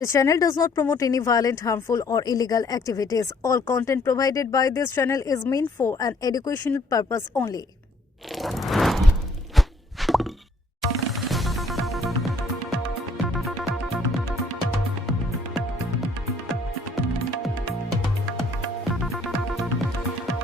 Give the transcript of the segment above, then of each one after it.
The channel does not promote any violent, harmful, or illegal activities. All content provided by this channel is meant for an educational purpose only.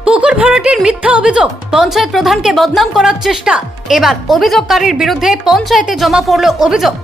পুকুর ভরাটের মিথ্যা অভিযোগ পঞ্চায়েত প্রধানকে বদনাম করার চেষ্টা এবার অভিযোগকারীর বিরুদ্ধে পঞ্চায়েতে জমা পড়ল অভিযোগ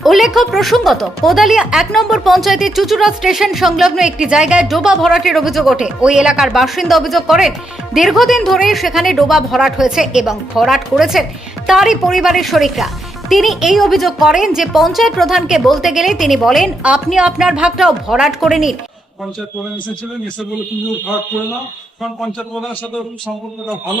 উল্লেখ্য, প্রসঙ্গত, কোদালিয়া এক নম্বর পঞ্চায়েতের চুচুড়া স্টেশন সংলগ্ন একটি জায়গায় ডোবা ভরাটের অভিযোগ ওঠে। ওই এলাকার বাসিন্দা অভিযোগ করেন, দীর্ঘদিন ধরে সেখানে ডোবা ভরাট হয়েছে এবং ভরাট করেছেন তারই পরিবারের শরিকরা। তিনি এই অভিযোগ করেন যে, পঞ্চায়েত প্রধানকে বলতে গেলে তিনি বলেন, আপনি আপনার ভাগটাও ভরাট করে নিন। পঞ্চায়েত প্রধান এসেছিলেন, এসে বলে, তুমি ভাগ করে নাও। কারণ পঞ্চায়েত প্রধানের সাথে সম্পর্কটা ভালো,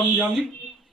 আমি জানি।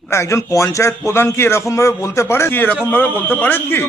একজন পঞ্চায়েত প্রধান কি এরকম ভাবে বলতে পারে? কি এরকম ভাবে বলতে পারেন কি?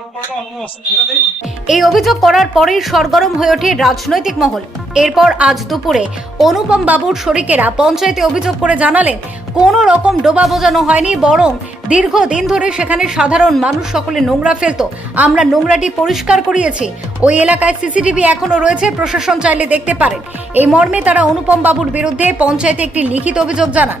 এই অভিযোগ করার পরেই সরগরম হয়ে ওঠে রাজনৈতিক মহল। এরপর আজ দুপুরে অনুপম বাবুর শরিকেরা পঞ্চায়েতে অভিযোগ করে জানালেন, কোনো রকম ডোবা বোঝানো হয়নি, বরং দীর্ঘদিন ধরে সেখানে সাধারণ মানুষ সকলে নোংরা ফেলতো। আমরা নোংরাটি পরিষ্কার করিয়েছি। ওই এলাকায় সিসিটিভি এখনও রয়েছে, প্রশাসন চাইলে দেখতে পারেন। এই মর্মে তারা অনুপম বাবুর বিরুদ্ধে পঞ্চায়েতে একটি লিখিত অভিযোগ জানান।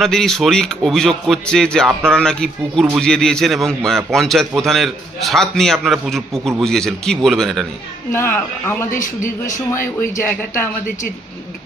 আপনাদেরই শরিক অভিযোগ করছে যে আপনারা নাকি পুকুর বুঝিয়ে দিয়েছেন এবং পঞ্চায়েত প্রধানের সাথ নিয়ে আপনারা পুকুর বুঝিয়েছেন। কি বলবেন এটা নিয়ে? না, আমাদের সুদীর্ঘ সময় ওই জায়গাটা আমাদের যে,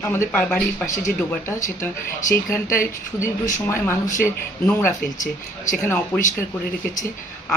আমাদের বাড়ির পাশে যে ডোবাটা, সেটা, সেইখানটায় সুদীর্ঘ সময় মানুষের নোংরা ফেলছে, সেখানে অপরিষ্কার করে রেখেছে।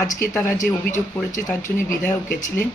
আজকে তারা যে অভিযোগ করেছে, তার জন্য বিধায়ক গেছিলেন,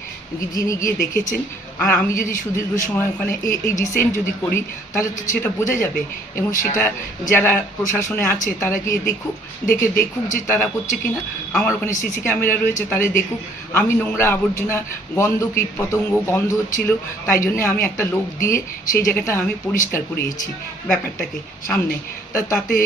যিনি গিয়ে দেখেছেন। আর আমি যদি সুদীর্ঘ সময় ওখানে এই এই রিসেন্ট যদি করি, তাহলে তো সেটা বোঝা যাবে। এবং সেটা যারা প্রশাসনে আছে, তারা গিয়ে দেখুক, দেখে দেখুক যে তারা করছে কি না আমার ওখানে সিসি ক্যামেরা রয়েছে তারা দেখুক। আমি নোংরা আবর্জনা, গন্ধ কীট পতঙ্গ গন্ধ হচ্ছিল, তাই জন্য আমি একটা লোক দিয়ে সেই জায়গাটা আমি পরিষ্কার করিয়েছি ব্যাপারটাকে সামনে। তা তাতে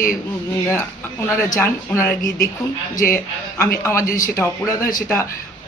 ওনারা যান, ওনারা গিয়ে দেখুন যে আমি, আমার যদি সেটা অপরাধ হয় সেটা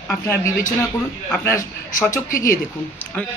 আপনারা বিবেচনা করুন আপনার সচক্ষে গিয়ে দেখুন।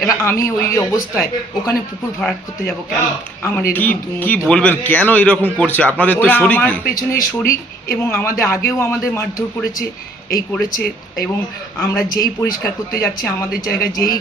এবার আমি ওই অবস্থায় ওখানে পুকুর ভরাট করতে যাব কেন? আমার কি এরকম কি বলবেন? কেন এরকম করছে? আপনাদের তো শরীর আমার পেছনে শরিক এবং আমাদের আগেও আমাদের মারধর করেছে এই করেছে এবং আমরা যেই পরিষ্কার করতে যাচ্ছি আমাদের জায়গায় যেই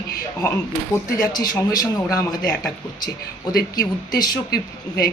করতে যাচ্ছি সঙ্গে সঙ্গে ওরা আমাদের অ্যাটাক করছে। ওদের কি উদ্দেশ্য কি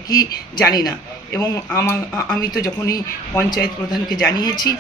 কি জানি না। এবং আমার আমি তো যখনই পঞ্চায়েত প্রধানকে জানিয়েছি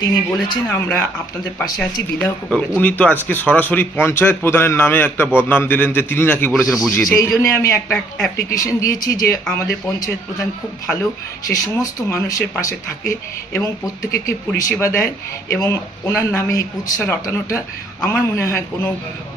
তিনি বলেছেন আমরা আপনাদের পাশে আছি বিধায়ক উনি তো আজকে সরাসরি পঞ্চায়েত প্রধানের নামে একটা বদনাম দিলেন যে তিনি নাকি বলেছেন বুঝিয়ে সেই জন্য আমি একটা অ্যাপ্লিকেশন দিয়েছি যে আমাদের পঞ্চায়েত প্রধান খুব ভালো সে সমস্ত মানুষের পাশে থাকে এবং প্রত্যেককে পরিষেবা দেয় এবং ওনার নামে এই কুৎসা রটানোটা আমার মনে হয় কোনো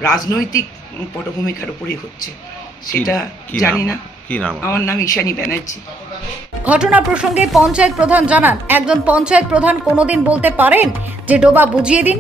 রাজনৈতিক পটভূমিকার উপরেই হচ্ছে। সেটা জানি না। কি আমার নাম ঈশানী ব্যানার্জি। ঘটনা প্রসঙ্গে পঞ্চায়েত প্রধান জানান একজন পঞ্চায়েত প্রধান কোনোদিন বলতে পারেন যে ডোবা বুঝিয়ে দিন।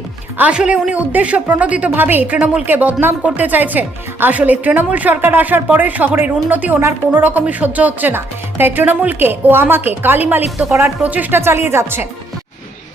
আসলে উনি উদ্দেশ্য প্রণোদিতভাবে তৃণমূলকে বদনাম করতে চাইছেন আসলে তৃণমূল সরকার আসার পরে শহরের উন্নতি ওনার কোনো রকমই সহ্য হচ্ছে না। তাই তৃণমূলকে ও আমাকে কালিমালিপ্ত করার প্রচেষ্টা চালিয়ে যাচ্ছেন।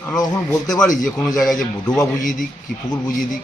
আমরা কখনো বলতে পারি যে কোনো জায়গায় যে ডোবা বুঝিয়ে দিক, কি পুকুর বুঝিয়ে দিক।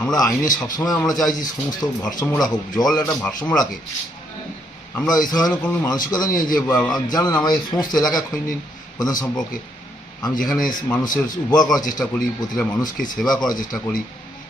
আমরা আইনে সবসময় আমরা চাইছি সমস্ত ভারসাম্য রাখুক জল একটা ভারসাম্য রাখে। আমরা এই ধরনের কোনো মানসিকতা নিয়ে যে জানেন এই সমস্ত এলাকা খোঁজ নিন প্রধান সম্পর্কে। আমি যেখানে মানুষের উপকার করার চেষ্টা করি, প্রতিটা মানুষকে সেবা করার চেষ্টা করি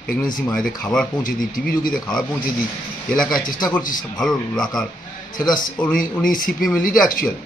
প্রেগনেন্সি মায়েদের খাবার পৌঁছে দিই টিভি রুগীদের খাবার পৌঁছে দিই, এলাকায় চেষ্টা করছি ভালো রাখার। সেটা উনি উনি সিপিএমের লিডার অ্যাকচুয়াল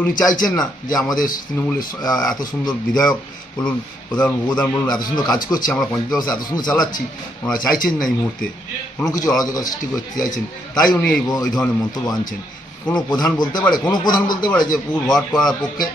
উনি চাইছেন না যে আমাদের তৃণমূলের এত সুন্দর বিধায়ক বলুন, প্রধান উপপ্রধান বলুন, এত সুন্দর কাজ করছে, আমরা পঞ্চায়েত ব্যবস্থা এত সুন্দর চালাচ্ছি, ওনারা চাইছেন না এই মুহূর্তে। কোনো কিছু অরাজকতা সৃষ্টি করতে চাইছেন। তাই উনি এই এই ধরনের মন্তব্য আনছেন। কোনো প্রধান বলতে পারে, কোনো প্রধান বলতে পারে যে পুকুর ভরাট করার পক্ষে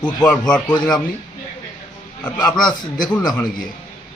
পুকুর ভরাট ভরাট করে দিন আপনি। আপ- আপনারা দেখুন না ওখানে গিয়ে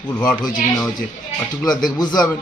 পুকুর ভরাট হয়েছে কি না হয়েছে। পার্টিকুলার দেখ, বুঝতে পারবেন।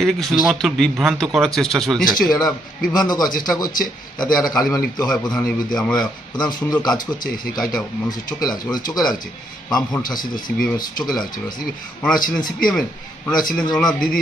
এই যে কি শুধুমাত্র বিভ্রান্ত করার চেষ্টা চলছে? নিশ্চয়ই এরা বিভ্রান্ত করার চেষ্টা করছে যাতে একটা কালিমা লিপ্ত হয় প্রধানের বিরুদ্ধে। আমরা প্রধান সুন্দর কাজ করছে সেই কাজটা মানুষের চোখে লাগছে ওদের চোখে লাগছে। বামফ্রন্ট শাসিত সিপিএমের চোখে লাগছে ওরা সিপি ওনারা ছিলেন সিপিএমের ওনারা ছিলেন ওনার দিদি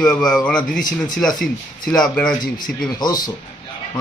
ওনার দিদি ছিলেন শিলা সিল শিলা ব্যানার্জি সিপিএমের সদস্য।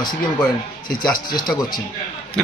সিপিএম করেন সেই চাষ- চেষ্টা করছেন।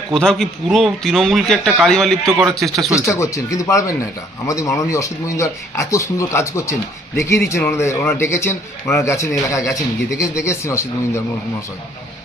কোথাও কি পুরো তৃণমূলকে একটা কালিমা লিপ্ত করার চেষ্টা চেষ্টা করছেন কিন্তু পারবেন না এটা। আমাদের মাননীয় অসিত মহিন্দার এত সুন্দর কাজ করছেন দেখিয়ে দিচ্ছেন ওনাদের ওনারা ডেকেছেন ওনারা গেছেন এলাকায় গেছেন গিয়ে দেখে দেখে এসেছেন অসিত মহিন্দার মহাশয়।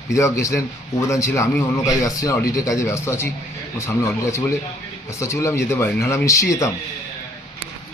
বিধায়ক গেছিলেন উপদান ছিল আমি অন্য কাজে আসছি না অডিটের কাজে ব্যস্ত আছি আমার সামনে অডিট আছে বলে ব্যস্ত আছি বলে আমি যেতে পারি নাহলে আমি নিশ্চয়ই যেতাম।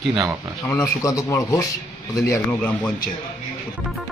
কী নাম আপনার? আমার নাম সুকান্ত কুমার ঘোষ ওদের এক গ্রাম panchayat.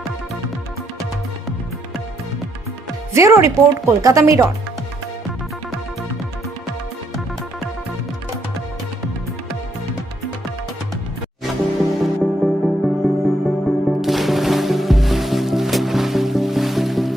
Bureau report Kolkata Mirror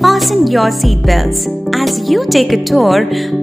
Fasten your seatbelts as you take a tour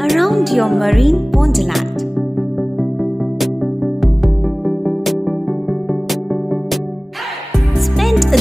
around your marine wonderland.